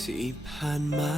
ที่ผ่านมา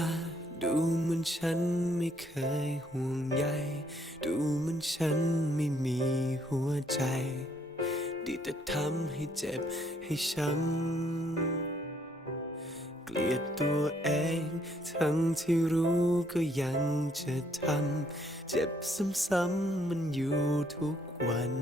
ดูเหมือนฉันไม่เคยห่วงใยดูเหมือนฉันไม่มีหัวใจ ดีแต่ทำให้เจ็บให้ช้ำ ลียดตัวเอง ทั้งที่รู้ก็ยังจะทำ เจ็บซ้ำๆมันอยู่ทุกวัน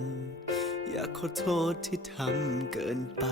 อยากขอโทษที่ทำเกินไป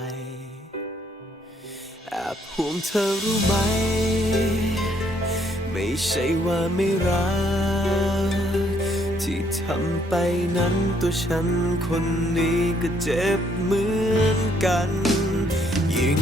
แอบห่วงเธอรู้ไหม ไม่ใช่ว่าไม่รัก ที่ทำไปนั้นตัวฉันคนนี้ก็เจ็บเหมือนกัน ยิ่ง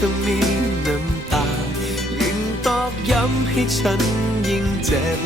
ห็นเธอมีน้ำตา ยิ่งตอกย้ำให้ฉันยิ่งเจ็บ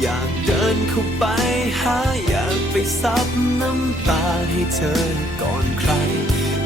อยากเดินเข้าไปหาอยากไปซับน้ำตาให้เธอก่อนใคร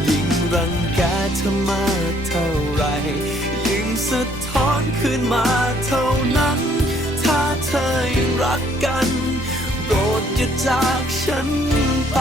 ยิ่งรังแกเธอมากเท่าไร ยิ่งสะท้อนขึ้นมาเท่านั้น ถ้าเธอยังรักกันโปรดอย่าจากฉันไป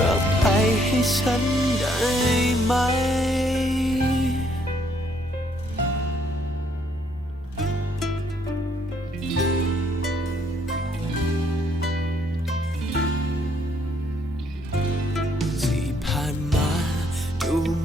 อภัยให้ฉันได้ไหม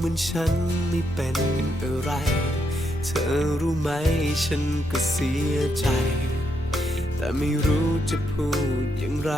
เหมือนฉันไม่เป็นอะไร เธอรู้ไหมฉันก็เสียใจ แต่ไม่รู้จะพูดอย่างไร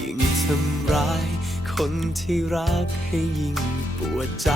ยิ่งทำร้าย คนที่รักให้ยิ่งปวดใจ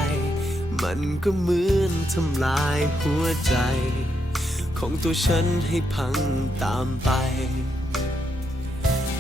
มันก็เหมือนทำลายหัวใจ ของตัวฉันให้พังตามไป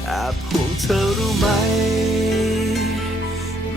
แอบห่วงเธอรู้ไหม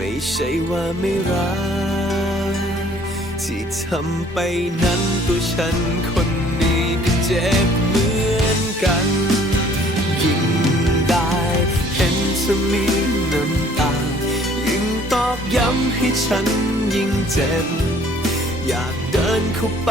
ไม่ใช่ว่าไม่รักที่ทำไปนั้นตัวฉันคนนี้ก็เจ็บเหมือนกัน ยิ่งได้เห็นเธอมีน้ำตา ยิ่งตอกย้ำให้ฉันยิ่งเจ็บ อยากเดินเข้าไป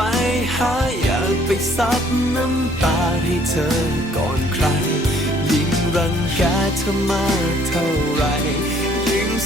หาอยากไปซับน้ำตาให้เธอก่อนใคร ยิ่งรังแกเธอมากเท่าไหร่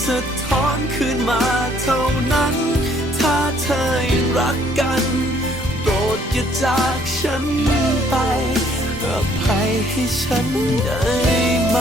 สะท้อนขึ้นมาเท่านั้น ถ้าเธอยังรักกัน โปรดอย่าจากฉันไปอภัยให้ฉันได้ไหม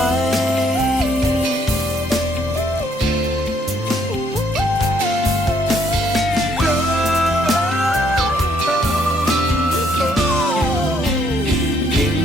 ยิ่ง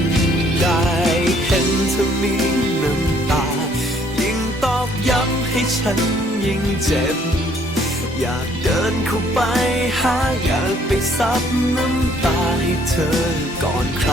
ได้เห็นเธอมีน้ำตา ฉันยิ่งเจ็บ อยากเดินเข้าไปหาอยากไปซับน้ำตาให้เธอก่อนใคร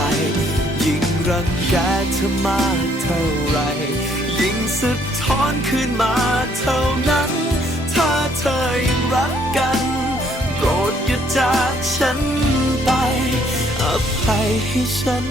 ยิ่งรังแกเธอมากเท่าไร ยิ่งสะท้อนขึ้นมาเท่านั้น ถ้าเธอยังรักกันโปรดอย่าจากฉันไปอภัยให้ฉัน